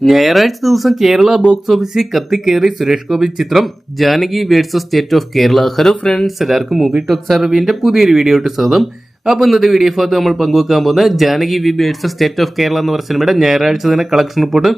ഞായറാഴ്ച ദിവസം കേരള ബോക്സ് ഓഫീസിൽ കത്തിക്കേറി സുരേഷ് ഗോപി ചിത്രം Janaki versus state of Kerala. Hello friends എല്ലാവർക്കും മൂവി ടോക്സ് അറിവിന്റെ പുതിയൊരു വീഡിയോ ആയിട്ട് സ്വാഗതം. അപ്പോൾ ഇന്നത്തെ വീഡിയോ ഭാഗത്ത് നമ്മൾ പങ്കുവെക്കാൻ പോകുന്ന Janaki V versus state of Kerala എന്ന് പറഞ്ഞ സിനിമയുടെ ഞായറാഴ്ച തന്നെ കളക്ഷൻ റിപ്പോർട്ട്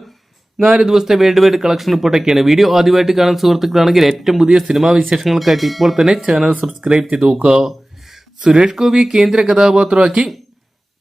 നാല് ദിവസത്തെ വേൾഡ് വൈഡ് കളക്ഷൻ റിപ്പോർട്ടൊക്കെയാണ് വീഡിയോ ആദ്യമായിട്ട് കാണുന്ന സുഹൃത്തുക്കളാണെങ്കിൽ ഏറ്റവും പുതിയ സിനിമാ വിശേഷങ്ങൾക്കായിട്ട് ഇപ്പോൾ തന്നെ ചാനൽ സബ്സ്ക്രൈബ് ചെയ്ത് നോക്കുക. സുരേഷ് ഗോപി കേന്ദ്ര കഥാപാത്രമാക്കി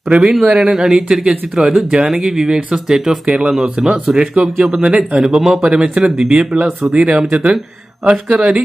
പ്രവീൺ നാരായണൻ അണിയിച്ചൊരുക്കിയ ചിത്രമായിരുന്നു Janaki V versus state of Kerala എന്ന സിനിമ. സുരേഷ് ഗോപിക്കൊപ്പം തന്നെ അനുപമ പരമേശ്വരൻ ദിവ്യ പിള്ള ശ്രുതി രാമചന്ദ്രൻ അഷ്കർ അലി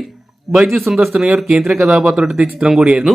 ബൈജു സുന്ദർ തുടങ്ങിയവർ കേന്ദ്ര കഥാപാത്രമെടുത്ത ചിത്രം കൂടിയായിരുന്നു.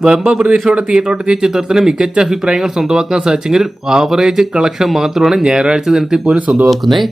വമ്പ പ്രതീക്ഷയോടെ തിയേറ്ററോടെത്തിയ ചിത്രത്തിന് മികച്ച അഭിപ്രായങ്ങൾ സ്വന്തമാക്കാൻ സാധിച്ചെങ്കിലും ആവറേജ് കളക്ഷൻ മാത്രമാണ് ഞായറാഴ്ച ദിനത്തിൽ പോലും സ്വന്തമാക്കുന്നത്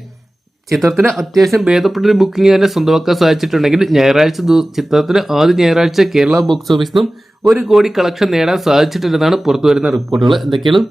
ചിത്രത്തിന് അത്യാവശ്യം ഭേദപ്പെട്ടൊരു ബുക്കിംഗ് തന്നെ സ്വന്തമാക്കാൻ സാധിച്ചിട്ടുണ്ടെങ്കിൽ ഞായറാഴ്ച ചിത്രത്തിന് ആദ്യ ഞായറാഴ്ച കേരള ബോക്സ് ഓഫീസിൽ നിന്നും ഒരു കോടി കളക്ഷൻ നേടാൻ സാധിച്ചിട്ടില്ലെന്നാണ് പുറത്തുവരുന്ന റിപ്പോർട്ടുകൾ. എന്തൊക്കെയാണ്?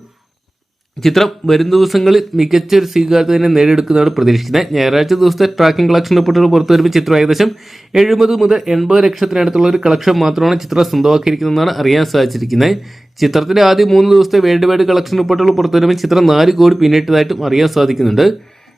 ചിത്രം വരും ദിവസങ്ങളിൽ മികച്ച ഒരു സ്വീകാര്യതയെ നേടിയെടുക്കുന്നതാണ് പ്രതീക്ഷിക്കുന്നത്. ഞായറാഴ്ച ദിവസത്തെ ട്രാക്കിംഗ് കളക്ഷൻ റിപ്പോർട്ടുകൾ പുറത്തു വരുമ്പോൾ ചിത്രം ഏകദേശം എഴുപത് മുതൽ എൺപത് ലക്ഷത്തിനടുത്തുള്ള ഒരു കളക്ഷൻ മാത്രമാണ് ചിത്രം സ്വന്തമാക്കിയിരിക്കുന്നതെന്നാണ് അറിയാൻ സാധിച്ചിരിക്കുന്നത്. ചിത്രത്തിന്റെ ആദ്യ മൂന്ന് ദിവസത്തെ വേൾഡ് വൈഡ് കളക്ഷൻ റിപ്പോർട്ടുകൾ പുറത്തു വരുമ്പോൾ ചിത്രം നാല് കോടി പിന്നിട്ടതായിട്ടും അറിയാൻ സാധിക്കുന്നുണ്ട്.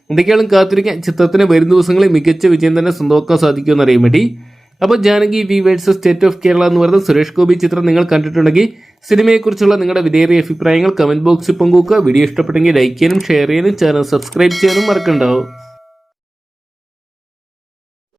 എന്തൊക്കെയാണ് കാത്തിരിക്കാൻ ചിത്രത്തിന് വരും ദിവസങ്ങളിൽ മികച്ച വിജയം തന്നെ സ്വന്തമാക്കാൻ സാധിക്കുമെന്ന് അറിയാൻ വേണ്ടി അപ്പോൾ Janaki V versus state of Kerala എന്ന് പറയുന്ന സുരേഷ് ഗോപി ചിത്രം നിങ്ങൾ കണ്ടിട്ടുണ്ടെങ്കിൽ സിനിമയെക്കുറിച്ചുള്ള നിങ്ങളുടെ വിലയേറിയ അഭിപ്രായങ്ങൾ കമന്റ് ബോക്സിൽ പങ്കുവെക്കുക. വീഡിയോ ഇഷ്ടപ്പെട്ടെങ്കിൽ ലൈക്ക് ചെയ്യാനും ഷെയർ ചെയ്യാനും ചാനൽ സബ്സ്ക്രൈബ് ചെയ്യാനും മറക്കണ്ടാവും